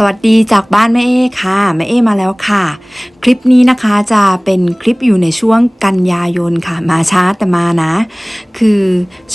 สวัสดีจากบ้านแม่เอค่ะแม่เอมาแล้วค่ะ คลิปนี้นะคะจะเป็นคลิปอยู่ในช่วงกันยายนค่ะ มาช้าแต่มานะ คือ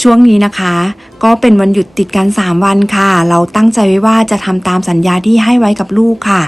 ช่วงนี้นะคะ ก็เป็นวันหยุดติดกัน 3 วันค่ะ เราตั้งใจไว้ว่าจะทำตามสัญญาที่ให้ไว้กับลูกค่ะ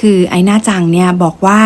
คือไอ้หน้าจังเนี่ยบอกว่า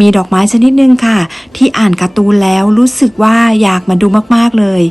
มีดอกไม้ชนิดนึงค่ะ ที่อ่านการ์ตูนแล้วรู้สึกว่าอยากมาดูมากๆเลย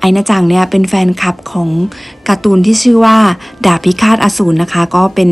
ไอ้หน้าจังเนี่ยเป็นแฟนคลับของการ์ตูนที่ชื่อว่าดาบพิฆาตอสูรนะคะ ก็เป็น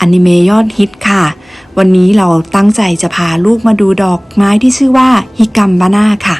อนิเมะยอดฮิตค่ะ วันนี้เราตั้งใจจะพาลูกมาดูดอกไม้ที่ชื่อว่าฮิกัมบาน่าค่ะ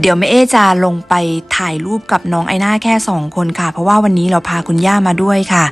เดี๋ยวแม่เอจะลงไปถ่ายรูปกับน้องไอหน้าแค่สองคนค่ะ เพราะว่าวันนี้เราพาคุณย่ามาด้วยค่ะ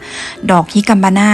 ดอกฮิกัมบาน่า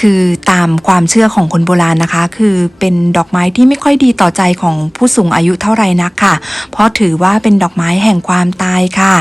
คือตามความเชื่อของคนโบราณนะคะ คือเป็นดอกไม้ที่ไม่ค่อยดีต่อใจของผู้สูงอายุเท่าไหร่นักค่ะ เพราะถือว่าเป็นดอกไม้แห่งความตายค่ะ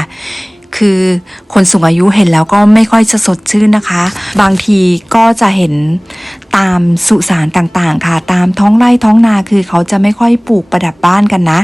คือคนสูงอายุเห็นแล้วก็ไม่ค่อยจะสดชื่นนะคะ บางทีก็จะเห็นตามสุสานต่างๆ ค่ะ ตามท้องไร่ท้องนาคือเขาจะไม่ค่อยปลูกประดับบ้านกันนะ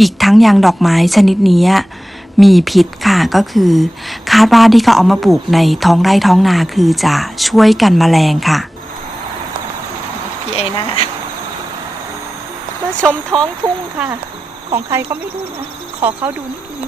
อีกทั้งยังดอกไม้ชนิดนี้มีพิษค่ะก็คือ คาดว่าที่เขาเอามาปลูกในท้องไร่ท้องนาคือจะช่วยกันแมลงค่ะพี่เอน่ามาชมท้องทุ่งค่ะ ของใครก็ไม่รู้นะ ขอเข้าดูนิดนึง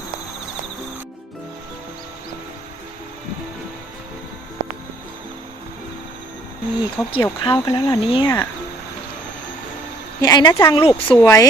นี่เขาเกี่ยวข้าวกันแล้วเหรอเนี่ย นี่ไอ้น้าจังลูกสวย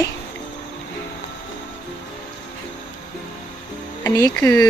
อันนี้คือ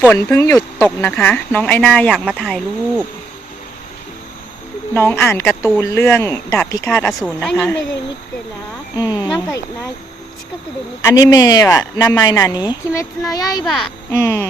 ฝนเพิ่งหยุดตกนะคะ น้องไอ้นาอยากมาถ่ายรูป น้องอ่านการ์ตูนเรื่องดาบพิฆาตอสูร ア นะคะ ニメで見てな、 อืม なんかない近くで見て อนิเมะอะนามายนานี้ 鬼滅の刃 อืม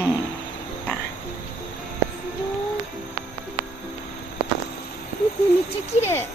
見てめっちゃ綺麗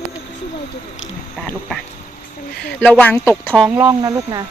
なんか虫がいてる ป่ะลูกป่ะ 草のせいで ระวังตกท้องร่องนะลูกนะ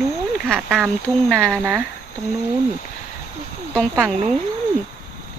นู้นค่ะ ตามทุ่งนานะ ตรงนู้น ตรงฝั่งนู้น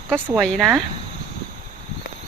ก็สวยนะ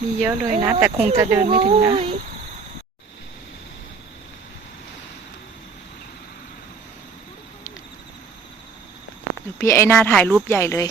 มีเยอะเลยนะ แต่คงจะเดินไม่ถึงนะ พี่ไอ้หน้าถ่ายรูปใหญ่เลย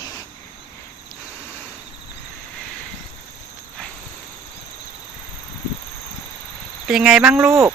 เป็นยังไงบ้างลูก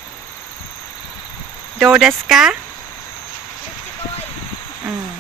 โดเดสกาอืม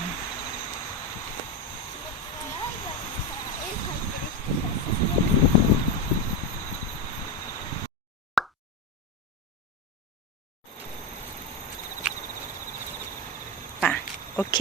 ป่ะโอเค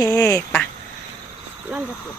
ป่ะ นั่นจะสุ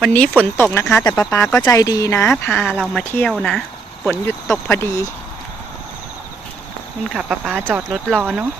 วันนี้ฝนตกนะคะ แต่ป้าปาก็ใจดีนะ พาเรามาเที่ยวนะฝนหยุดตกพอดีนี่ค่ะป้าปาจอดรถรอเนาะ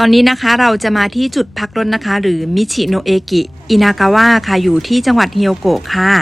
ตอนนี้นะคะเราจะมาที่จุดพักรถนะคะ หรือมิชิโนเอกิอินากาวะค่ะอยู่ที่จังหวัดเฮิโยโกะค่ะ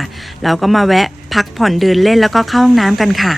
เราก็มาแวะพักผ่อนเดินเล่นแล้วก็เข้าห้องน้ำกันค่ะ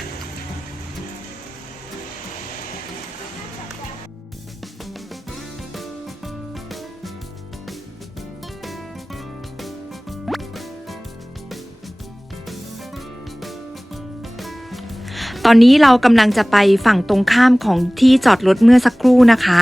ตอนนี้เรากำลังจะไปฝั่งตรงข้ามของที่จอดรถเมื่อสักครู่นะคะ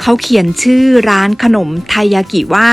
เขาเขียนชื่อร้านขนมไทยากิว่า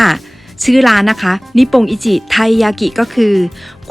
ชื่อร้านนะคะ นิปงอิจิไทยากิก็คือ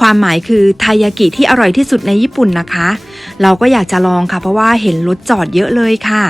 ความหมายคือไทยากิที่อร่อยที่สุดในญี่ปุ่นนะคะ เราก็อยากจะลองค่ะเพราะว่าเห็นรถจอดเยอะเลยค่ะ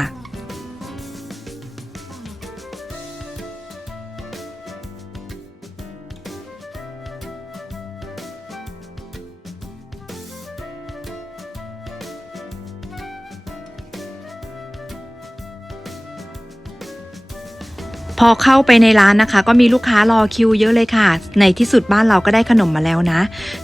พอเข้าไปในร้านนะคะ ก็มีลูกค้ารอคิวเยอะเลยค่ะ ในที่สุดบ้านเราก็ได้ขนมมาแล้วนะ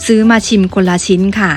ซื้อมาชิมคนละชิ้นค่ะ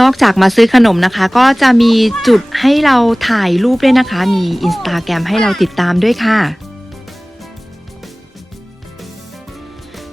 นอกจากมาซื้อขนมนะคะ ก็จะมีจุดให้เราถ่ายรูปด้วยนะคะ มีอินสตาแกรมให้เราติดตามด้วยค่ะ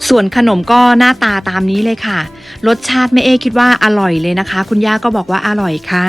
ส่วนขนมก็หน้าตาตามนี้เลยค่ะ รสชาติแม่เอคิดว่าอร่อยเลยนะคะ คุณย่าก็บอกว่าอร่อยค่ะ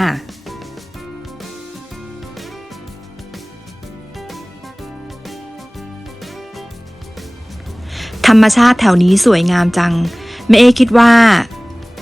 ธรรมชาติแถวนี้สวยงามจังแม่เอคิดว่า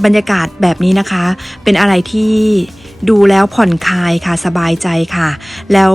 บรรยากาศแบบนี้นะคะ เป็นอะไรที่ ดูแล้วผ่อนคลายค่ะสบายใจค่ะ แล้ว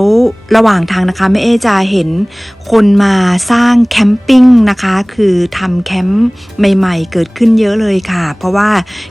ระหว่างทางนะคะแม่เอจะเห็นคนมาสร้างแคมปิ้งนะคะ คือทำแคมป์ใหม่ ๆ เกิดขึ้นเยอะเลยค่ะ เพราะว่า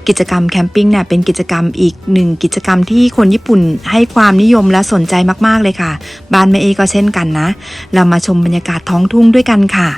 กิจกรรมแคมปิ้งเนี่ยเป็นกิจกรรมอีกหนึ่งกิจกรรมที่คนญี่ปุ่นให้ความนิยมและสนใจมากๆเลยค่ะ บ้านแม่เอก็เช่นกันนะ เรามาชมบรรยากาศท้องทุ่งด้วยกันค่ะ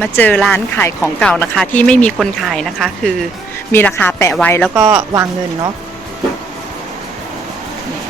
มาเจอร้านขายของเก่านะคะ ที่ไม่มีคนขายนะคะ คือมีราคาแปะไว้แล้วก็วางเงินเนาะนี่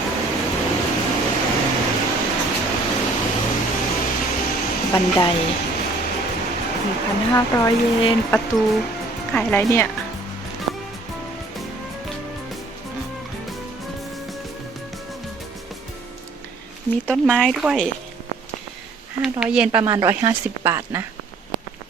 บันได 1,500 เยน ประตูขายอะไรเนี่ย มีต้นไม้ด้วย 500 เยนประมาณ 150 บาทนะ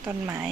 ต้นไม้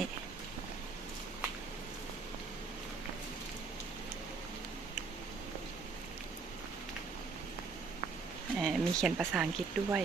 มีเขียนภาษาอังกฤษด้วย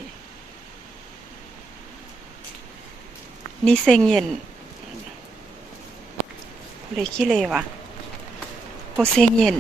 นี่เซงเย็นโเลคิเลวะโคเซงเย็น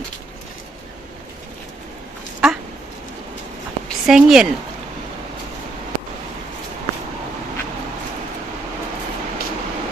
อะเซงเย็น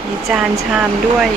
มีจานชามด้วย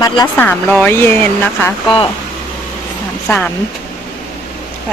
มัดละสามร้อยเยนนะคะ ก็สามสามไป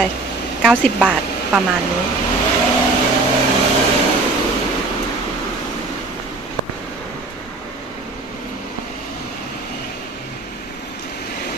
เก้าสิบบาทประมาณนี้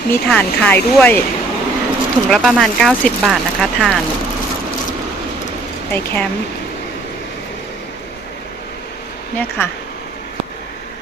มีถ่านขายด้วย ถุงละประมาณ 90 บาทนะคะถ่าน ไปแคมป์เนี่ยค่ะ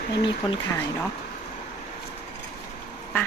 ไม่มีคนขายเนาะป่ะ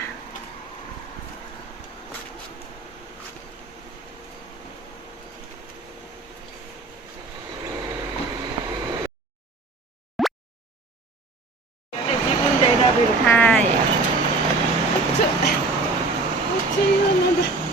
这个那的。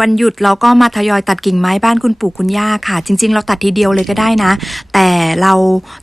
วันหยุดเราก็มาทยอยตัดกิ่งไม้บ้านคุณปู่คุณย่าค่ะ จริง ๆ เราตัดทีเดียวเลยก็ได้นะ แต่เรา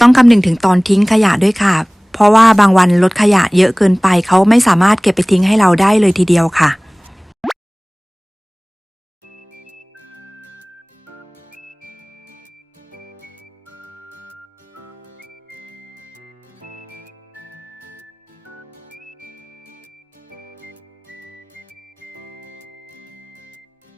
ต้องคำนึงถึงตอนทิ้งขยะด้วยค่ะ เพราะว่าบางวันรถขยะเยอะเกินไปเขาไม่สามารถเก็บไปทิ้งให้เราได้เลยทีเดียวค่ะ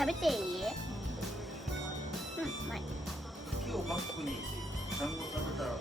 食べていい？うんうまい。木をバックに団子食べたら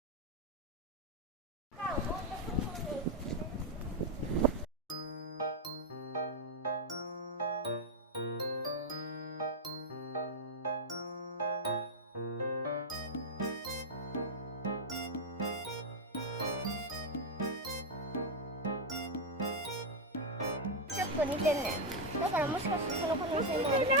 が似てんねん。だからもしかしてその子の線が似てる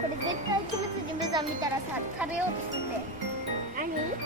これ絶対キムツジムザ見たらさ食べようとしてて。何？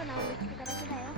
거 나오길 기다려주세요.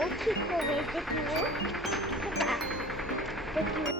어떻게 왜 이렇게 되